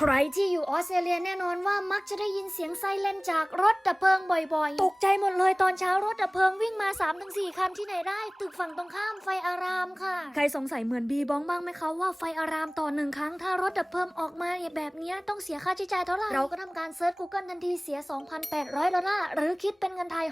ใครที่อยู่ออสเตรเลียแน่นอนว่ามักจะได้ยินเสียงไซเรนจากรถดับเพลิงบ่อยๆ ตกใจหมดเลยตอนเช้ารถดับเพลิงวิ่งมา 3-4 คันที่ไหนได้ ตึกฝั่งตรงข้ามไฟอารามค่ะ ใครสงสัยเหมือนบีบ้องบ้างไหมคะว่าไฟอารามต่อหนึ่งครั้ง ถ้ารถดับเพลิงออกมาเนี่ยแบบเนี้ยต้องเสียค่าใช้จ่ายเท่าไหร่เราก็ทำการเซิร์ช Google ทันทีเสีย 2,800ดอลลาร์หรือคิดเป็นเงินไทย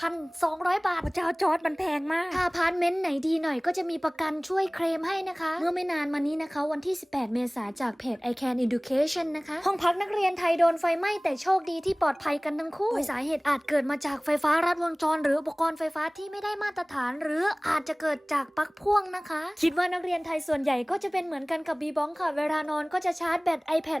67,200 บาทพระเจ้าจอร์ดมันแพงมากถ้าอพาร์ตเมนต์ไหนดีหน่อยก็จะมีประกันช่วยเคลมให้นะคะ เมื่อไม่นานมานี้นะคะ วันที่ 18 เมษายนจากเพจ I Can Education นะคะ ห้องพักนักเรียนไทยโดนไฟไหม้แต่โชคดีที่ปลอดภัยกันทั้งคู่โดยสาเหตุอาจเกิดมาจากไฟฟ้ารัดวงจร หรืออุปกรณ์ไฟฟ้าที่ไม่ได้มาตรฐาน หรืออาจจะเกิดจากปลั๊กพ่วงนะคะ คิดว่านักเรียนไทยส่วนใหญ่ก็จะเป็นเหมือนกันกับบีบองค่ะ เวลานอนก็จะชาร์จแบต iPad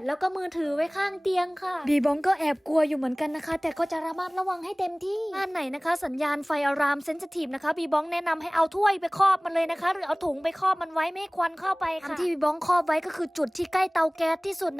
แล้วก็มือถือไว้ข้างเตียงค่ะบีบองก็แอบกลัวอยู่เหมือนกันนะคะ แต่ก็จะระมัดระวังให้เต็มที่บ้านไหนนะคะ สัญญาณไฟอารามเซนซิทีฟนะคะบีบองแนะนำให้เอาถ้วยไปครอบมันเลยนะคะ หรือเอาถุงไปครอบมันไว้ไม่ให้ควันเข้าไปค่ะที่บีบองครอบไว้ก็คือจุดที่ใกล้เตาแก๊สที่สุด